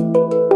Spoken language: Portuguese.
Música